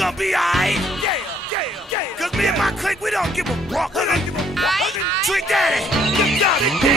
gonna be alright. Yeah, yeah, yeah. Cause me and my clique, we don't give a fuck. We don't give a fuck. Trick Daddy, you got it,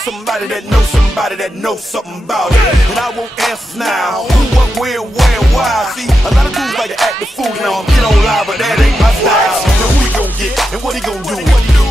somebody that knows somebody that knows something about it. And I want answers now. Who, what, where, where, why. See, a lot of dudes like to act the fool now. Get on live, but that ain't my style. Now who he gon' get and what he gon' do?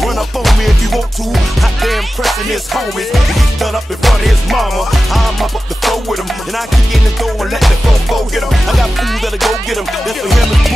Run up on me if you want to. Hot damn pressing his homies. He's done up in front of his mama. I'm up up the floor with him. And I kick in the door and let the go get him. I got fools that'll go get him. That's for him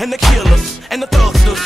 and the killers and the thugsters.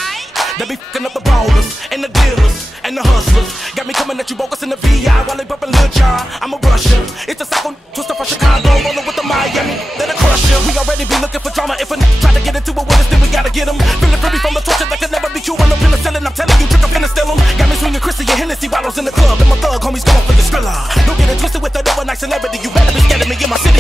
They be fucking up the ballers and the dealers and the hustlers. Got me coming at you bogus in the VI while they bumping Lil Jon. I'm a Russia. It's a psycho Twista from Chicago, rolling with the Miami. Then a crusher. We already be looking for drama. If a n- try to get into it with us, then we gotta get him. Feeling free from the torture that could never be cured. No penicillin. I'm telling you, trick, I'm finna steal 'em. Got me swinging Chrissy and Hennessy bottles in the club. And my thug homies going for the skrilla. Don't get it twisted with that overnight celebrity. You better be scared of me in my city.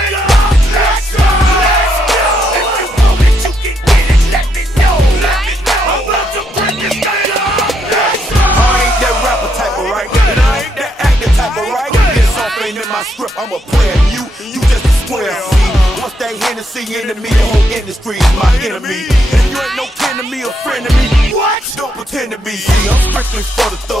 Ain't in my script, I'm a player. You, you just a square. See, once that Hennessy into me, the whole industry is my enemy. And you ain't no kin to me a friend to me. What? Don't pretend to be. See, I'm strictly for the thugs.